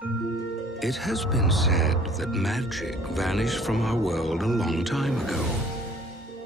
It has been said that magic vanished from our world a long time ago.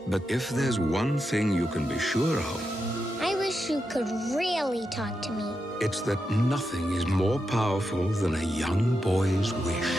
But if there's one thing you can be sure of, I wish you could really talk to me. it's that nothing is more powerful than a young boy's wish.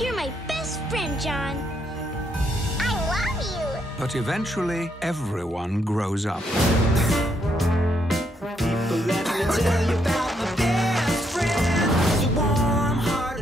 You're my best friend, John. I love you. But eventually, everyone grows up.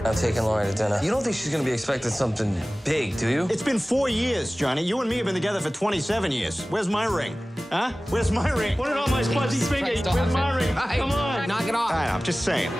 I'm taking Lauren to dinner. You don't think she's gonna be expecting something big, do you? It's been four years, Johnny. You and me have been together for 27 years. Where's my ring? Huh? Where's my ring? What did all my fuzzy fingers? Where's my ring? Come on. Knock it off. All right, I'm just saying.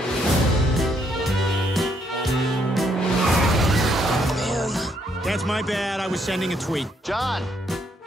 That's my bad. I was sending a tweet. John.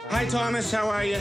Hi, Thomas. How are you?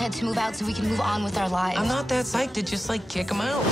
Ted to move out so we can move on with our lives. I'm not that psyched to just like kick him out.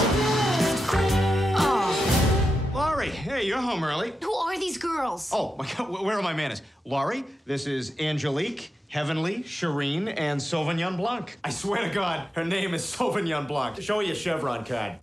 Oh, Lori, hey, you're home early. who are these girls? Oh, my God, where are my manners? Lori, this is Angelique, Heavenly, Shireen, and Sauvignon Blanc. I swear to God, her name is Sauvignon Blanc. Show her your Chevron card.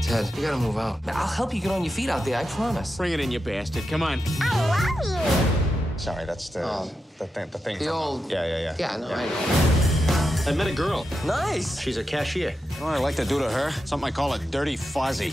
Ted, you gotta move out. I'll help you get on your feet out there, I promise. Bring it in, you bastard. Come on. I love you. Sorry, that's the um, the thing. The thing. The from- old- Yeah, yeah, yeah. Yeah, no, I know. I met a girl. Nice. She's a cashier. You know what I like to do to her? Something I call a dirty fuzzy.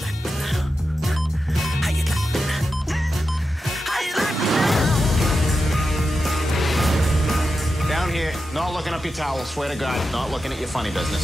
Down here, not looking up your towel. Swear to God, not looking at your funny business.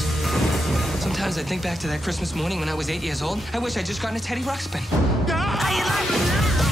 Sometimes I think back to that Christmas morning when I was eight years old. I wish I'd just gotten a Teddy Ruxpin. Ah! Why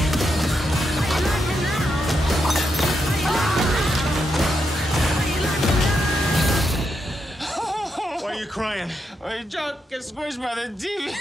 crying? My joke gets squished by the TV.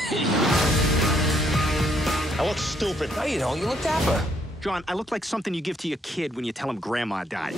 I look stupid. No, you don't. You look dapper. John, I look like something you give to your kid when you tell him grandma died.